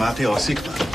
Máté alszik már?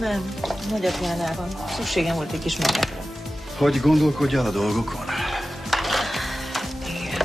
Nem, nagyapjánál van. Szükségem volt egy kis magára. Hogy gondolkodjál a dolgokon?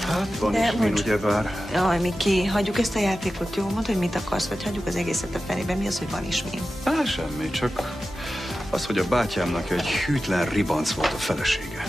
Hát van De is min, mondd. ugyebár. Jaj, Miki, hagyjuk ezt a játékot, jó? Mondd, hogy mit akarsz, vagy hagyjuk az egészet a fenébe. Mi az, hogy van is mi? Á, semmi, csak az, hogy a bátyámnak egy hűtlen ribanc volt a felesége.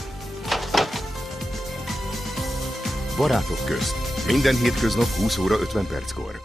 Barátok közt. Minden hétköznap 20 óra 50 perckor.